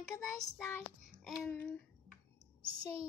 arkadaşlar. Şey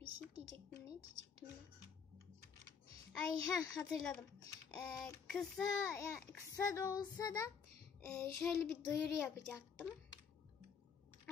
bir şey diyecektim. Ne diyecektim ben? Ay heh, hatırladım. Ee, kısa yani kısa da olsa da e, şöyle bir duyuru yapacaktım.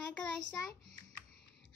Arkadaşlar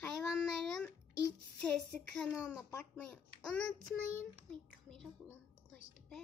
hayvanların iç sesi kanalına bakmayı unutmayın. Ay kamera bulanıklaştı be.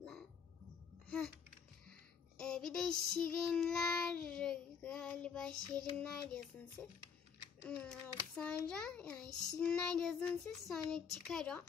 La. Ee, bir de şirinler galiba şirinler yazın siz. Hmm, Sonra yani şirinler yazın siz sonra çıkar o.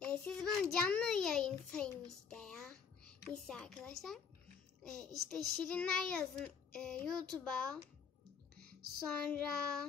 Ee, siz bunu canlı yayın sayın işte ya. Neyse arkadaşlar. Ee, işte şirinler yazın e, YouTube'a. Sonra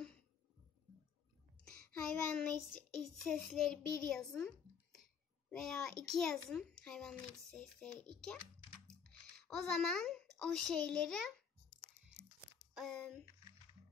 hayvanla iç, iç sesleri bir yazın. Veya iki yazın. Hayvanla iç sesleri iki. O zaman o şeyleri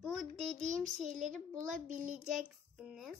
bu dediğim şeyleri bulabileceksiniz.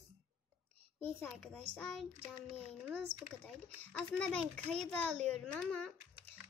Neyse arkadaşlar canlı yayınımız bu kadardı. Aslında ben kayıt alıyorum ama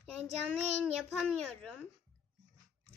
yani canlı yayın yapamıyorum.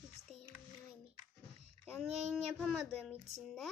İşte yani. Canlı yayın yapamadığım için de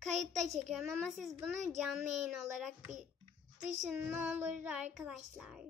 kayıtta çekiyorum ama siz bunu canlı yayın olarak bir düşünün ne olur arkadaşlar.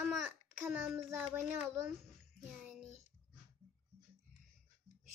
Ama kanalımıza abone olun. Yani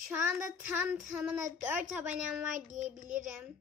şu anda tam tamına 4 abonem var diyebilirim.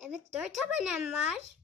Evet 4 abonem var.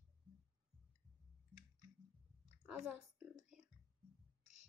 Az aslında ya.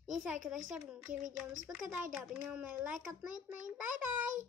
Neyse arkadaşlar bugünkü videomuz bu kadardı. Abone olmayı, like atmayı unutmayın. Bay bay.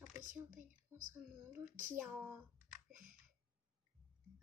Ya bir şey abone olsam ne olur ki ya.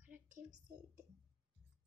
Karakterimi sevdim.